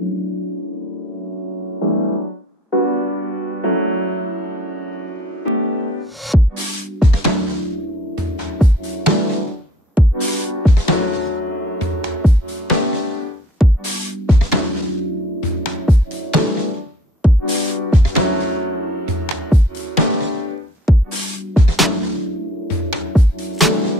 you